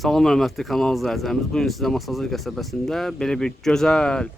Salam hörmətli kanal izləyicilərimiz. Bu gün sizə Masazır qəsəbəsində belə bir gözəl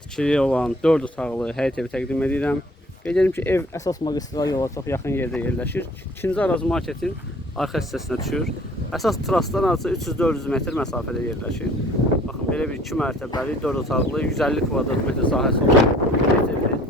tikili olan 4 otaqlı həyət evi təqdim edirəm. Qeyd edim ki, ev əsas magistral yola çox yaxın yerdə yerləşir. İkinci Araz marketin arxa hissəsinə düşür. Əsas trasdan artı 300-400 metr məsafədə yerləşir. Baxın, belə bir 2 mərtəbəli 4 otaqlı 150 kvadrat metr sahəsi olan həyət.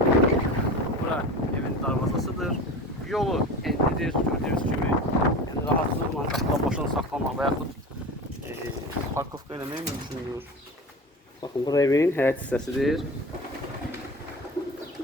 Bura evin darvazasıdır. Yolu enlidir, gördüyünüz kimi. Qapıda boşan saxlamaq və yaxud e, parkovka eləmək mümkündür. Baxın, bura evin həyət hissəsidir.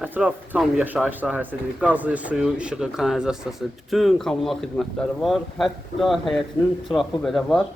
Ətraf tam yaşayış sahəsidir. Qazı, suyu, işığı, kanalizasiyası, bütün kommunal xidmətləri var. Hətta həyətinin trapı belə var.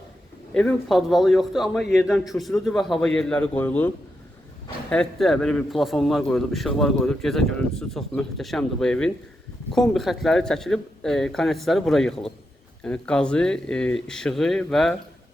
Evin padvalı yoxdur, amma yerdən kürsülüdür və hava yerləri qoyulub. Həyətdə belə bir plafonlar qoyulub, işıqlar qoyulub. Gecə görüntüsü çox möhtəşəmdir bu evin. Kombi xətləri çəkilib, e, konneksləri bura yığılıb. Yəni qazı, e, işığı və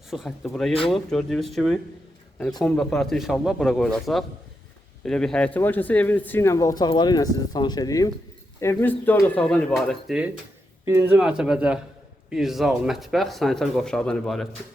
su xətti bura yığılıb. Gördüyünüz kimi, yəni kombi aparatı inşallah bura qoyulacaq. Belə bir həyəti var. Keçə evin içi ilə və otaqları ilə sizi tanış edeyim. Evimiz 4 otaqdan ibarətdir. Birinci mərtəbədə bir zal, mətbəx, sanitar qovşaqdan ibarətdir.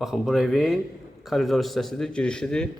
Baxın, bu evin koridor hissəsidir, girişidir.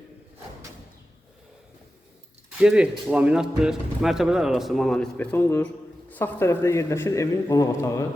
Yeri laminatdır. Mərtəbələr arası monolit betondur. Sağ tərəfdə yerləşir evin qonaq otağı.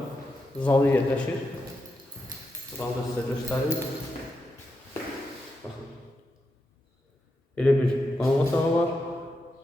Zalı yerləşir. Buradan da sizə göstərim. Baxın. Belə bir qonaq otağı var.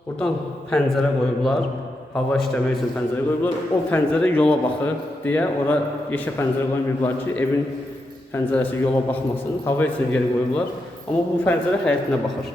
Buradan pəncərə qoyublar. Hava işləmək üçün pəncərə qoyublar. O pəncərə yola baxır deyə ora yeşə pəncərə qoymayıblar ki, evin pəncərəsi yola baxmasın. Hava üçün yeri qoyublar. Amma bu pəncərə həyətinə baxır.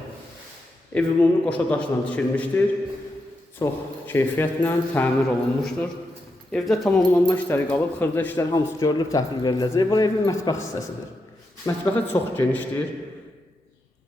Ev ümumi qoşa daşla tikilmişdir. Çox keyfiyyətlə təmir olunmuşdur. Evdə tamamlanma işləri qalıb, xırda işlər hamısı görülüb təhvil veriləcək. Bura evin mətbəx hissəsidir. Mətbəxi çox genişdir.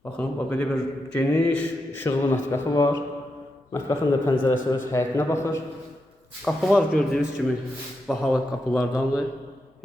Baxın, bax belə bir geniş, işıqlı mətbəxi var. Mətbəxin də pəncərəsi öz həyətinə baxır. Qapılar gördüyünüz kimi bahalı qapılardandır.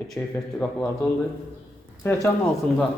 Yəni, keyfiyyətli qapılardandır. Pilləkənin altında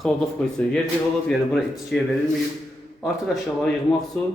kladovka üçün yer yığılıb, yəni bura itkiyə verilməyib. Artıq əşyaları yığmaq üçün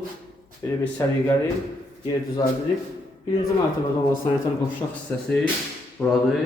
belə bir səliqəli yer düzəldilib. Birinci mərtəbədə olan sanitar qovşaq hissəsi buradır.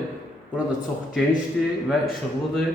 Burada çox genişdir və işıqlıdır.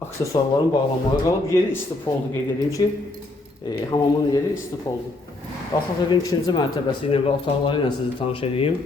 Aksesuarların bağlanmağı qalıb. Yeri istifoldu qeyd edeyim ki, e, hamamın yeri istifoldu. Qalxaq evin ikinci mərtəbəsi ilə və otaqları ilə sizi tanış edeyim.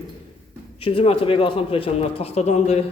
İkinci mərtəbəyə qalxan pilləkənlər taxtadandır.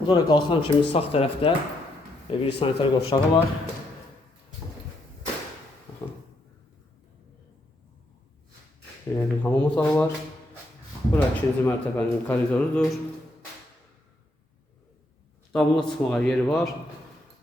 Burada da qalxan kimi sağ tərəfdə bir sanitar qovşağı var. Belə bir hamam otağı var. Bura ikinci mərtəbənin koridorudur. Damına çıxmağa yeri var.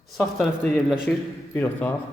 Sağ tərəfdə yerləşir bir otaq.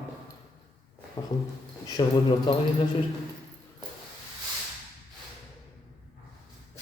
Baxın, işıqlı bir otaq yerləşir.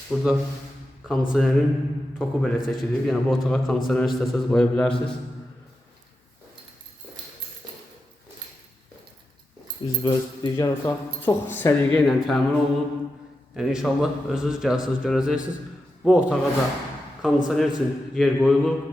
Burada kondisionerin toku belə çəkilib. Yəni bu otağa kondisioner istəsəz qoya bilərsiniz. Üzbəüz digər otaq çox səliqə ilə təmir olunub. Yəni inşallah özünüz gəlsiniz, görəcəksiniz. Bu otağa da kondisioner üçün yer qoyulub.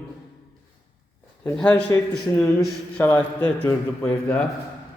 Yəni hər şey düşünülmüş şəraitdə görülüb bu evdə.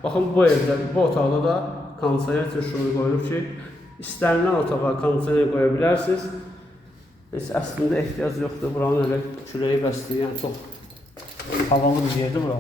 Baxın bu evdə, bu otaqda da kondisioner üçün şunu qoyulub ki, istənilən otağa kondisioner qoya bilərsiniz. Heç əslində ehtiyac yoxdur. Buranın elə küləyi bəsləyən çox havalı bir yerdir bura.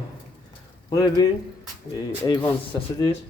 Bu evin e, eyvan hissəsidir.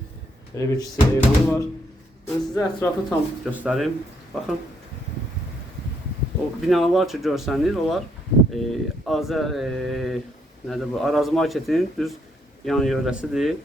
Belə bir kiçik eyvanı var. Mən sizə ətrafı tam göstərim. Baxın. O binalar ki görsəniz, onlar e, Azər e, nədir bu? Araz marketinin düz yan yörəsidir.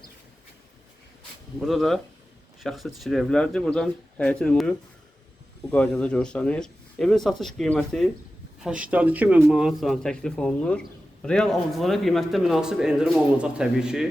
Burada da şəxsi tikili evlərdir. Buradan həyətin ümumi bu qaydada görsənir. Evin satış qiyməti 82 min manatla təklif olunur. Real alıcılara qiymətdə münasib endirim olunacaq təbii ki.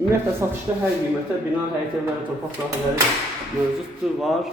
Ümumiyyətlə satışda hər qiymətə bina, həyət evləri, torpaq sahələri mövcuddur, var.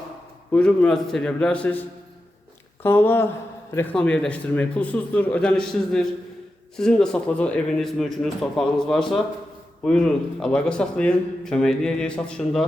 Buyurub müraciət edə bilərsiniz. Kanala reklam yerləşdirmək pulsuzdur, ödənişsizdir. Sizin də satılacaq eviniz, mülkünüz, torpağınız varsa, buyurun əlaqə saxlayın, köməkləyək satışında.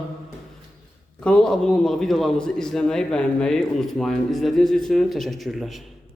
Kanala abunə olmağı, videolarımızı izləməyi, bəyənməyi unutmayın. İzlədiyiniz üçün təşəkkürlər.